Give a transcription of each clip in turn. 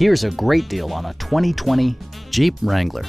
Here's a great deal on a 2020 Jeep Wrangler.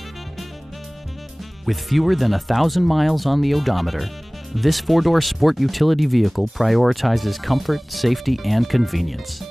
With fewer than a thousand miles on the odometer, this four-door sport utility vehicle prioritizes comfort, safety, and convenience.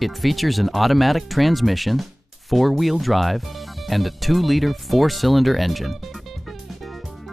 It features an automatic transmission, four-wheel drive, and a 2-liter four-cylinder engine.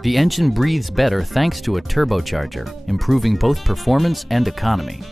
The engine breathes better thanks to a turbocharger, improving both performance and economy.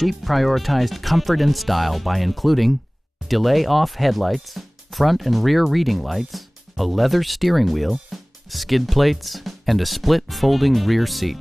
Jeep prioritized comfort and style by including delay-off headlights, front and rear reading lights, a leather steering wheel, skid plates, and a split folding rear seat.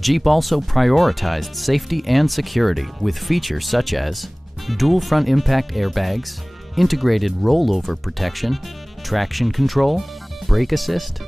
Jeep also prioritized safety and security with features such as dual front impact airbags, integrated rollover protection, traction control, brake assist,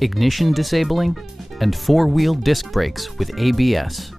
ignition disabling, and four-wheel disc brakes with ABS.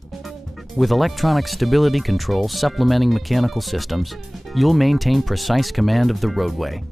With electronic stability control supplementing mechanical systems, you'll maintain precise command of the roadway.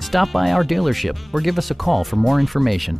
Stop by our dealership or give us a call for more information.